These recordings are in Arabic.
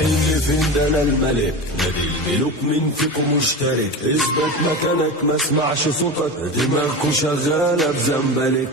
اللي فين ده أنا الملك. نادي الملوك مين فيكم مشترك. اثبت مكانك ما اسمعش صوتك. دماغكم شغالة بزنبلك.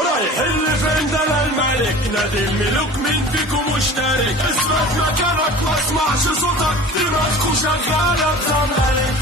رايح اللي فين ده أنا الملك. نادي الملوك مين فيكم مشترك. اثبت مكانك ما اسمعش صوتك. دماغكم شغالة بزنبلك.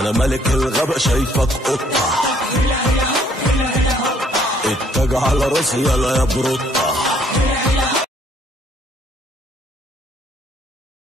أنا ملك الغابة شايفك قطة. اتجع على راسي يلا يا بروطة.